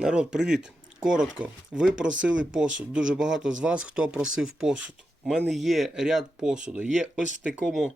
Народ, привіт! Коротко. Ви просили посуд. Дуже багато з вас хто просив посуд. У мене є ряд посуду. Є ось в такому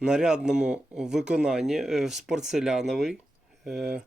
нарядному виконанні е, з порцеляновий. Е,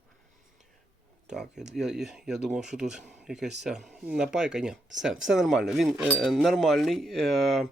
Так, я, я, я думав, що тут якась ця напайка. Ні, все, все нормально. Він е, нормальний. Е,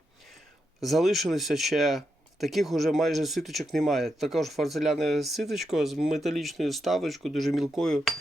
залишилося ще. Таких уже майже ситочок немає. Також порцеляне ситочко з металічною ставочкою, дуже мілкою, е,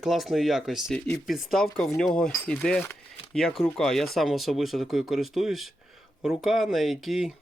класної якості. І підставка в нього йде як рука. Я сам особисто такою користуюсь. Рука, на якій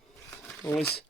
ось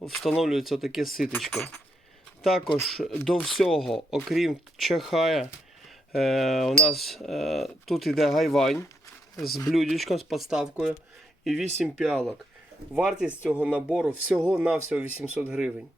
встановлюється таке ситочко. Також до всього, окрім чахая, е, у нас е, тут йде гайвань з блюдечком, з подставкою і 8 піалок. Вартість цього набору всього-навсього 800 гривень.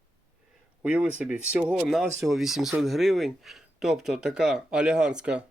Уяви собі, всього-навсього 800 гривень. Тобто така оліганська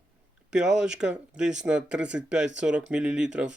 піалочка десь на 35-40 мл.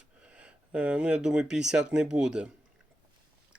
Е, ну, я думаю, 50 не буде.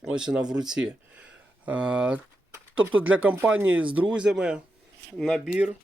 Ось вона в руці. Тобто для компанії з друзями набір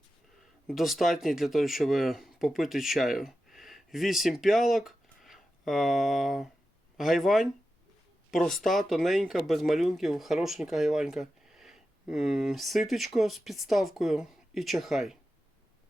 достатній для того, щоб попити чаю. 8 піалок, гайвань проста, тоненька, без малюнків, хорошенька гайванька. Ситочко з підставкою і чахай.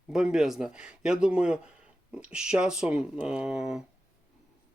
Бомбезна. Я думаю, з часом е,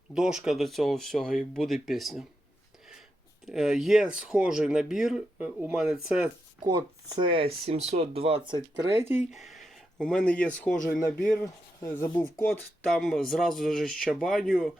дошка до цього всього і буде пісня. Е, Є схожий набір. е, У мене це код С723. У мене є схожий набір. е, Забув код, там зразу ж з чабаню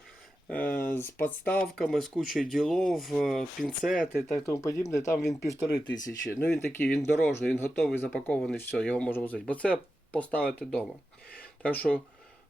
з подставками, з кучою ділов, е, пінцети та тому подібне. Там він півтори тисячі. Ну він такий, він дорожний, він готовий, запакований, все, його можна возити. Бо це поставити вдома. Так що,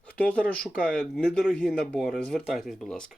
хто зараз шукає недорогі набори, звертайтесь, будь ласка.